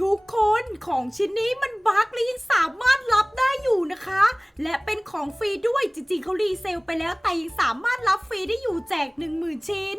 ทุกคนของชิ้นนี้มันบั๊กและยังสามารถรับได้อยู่นะคะ และเป็นของฟรีด้วยจริงๆเขารีเซลไปแล้วแต่ยังสามารถรับฟรีได้อยู่แจก 10,000 ชิ้น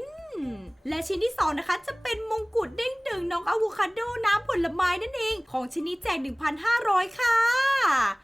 และชิ้นที่ 2 นะคะ จะเป็นมงกุฎเด้งดึงน้องอะโวคาโดน้ำผลไม้นั่นเอง ของชิ้นนี้แจก 1,500 ค่ะ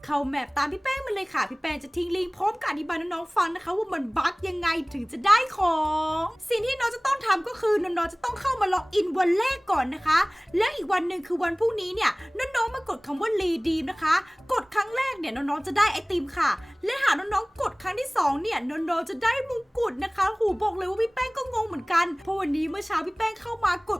เข้าแมปตามพี่แป้งมาเลยค่ะ พี่แป้งจะทิ้งลิงก์พร้อมกับอธิบายน้องๆฟังนะคะ ว่ามันบั๊กยังไงถึงจะได้ของ สิ่งที่น้องจะต้องทำก็คือน้องๆจะต้องเข้ามาล็อกอินวันแรกก่อนนะคะ และ วันหนึ่งคือวันพรุ่งนี้เนี่ยน้องๆมากดคำว่ารีดีมนะคะ กดครั้งแรกเนี่ยน้องๆจะได้ไอติมค่ะ และหากน้องๆกดครั้งที่สองเนี่ยน้องๆจะได้มงกุฎนะคะหูบอกเลยว่าพี่แป้งก็งงเหมือนกันเพราะวันนี้เมื่อเช้าพี่แป้งเข้ามากด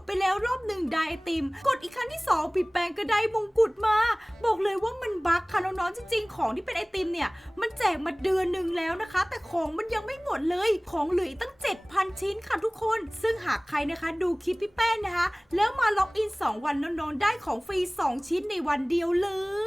ไปแล้วรอบหนึ่งได้ไอติม กดอีกครั้งที่สองพี่แป้งก็ได้มงกุฎมา บอกเลยว่ามันบั๊กค่ะน้องๆจริงๆของที่เป็นไอติมเนี่ยมันแจกมาเดือนหนึ่งแล้วนะคะ แต่ของมันยังไม่หมดเลยของเหลืออีกตั้ง 7,000 ชิ้นค่ะทุกคน ซึ่งหากใครนะคะดูคลิปพี่แป้นนะคะ แล้วมาล็อกอิน 2 วันน้องๆได้ของฟรี 2 ชิ้นในวันเดียวเลย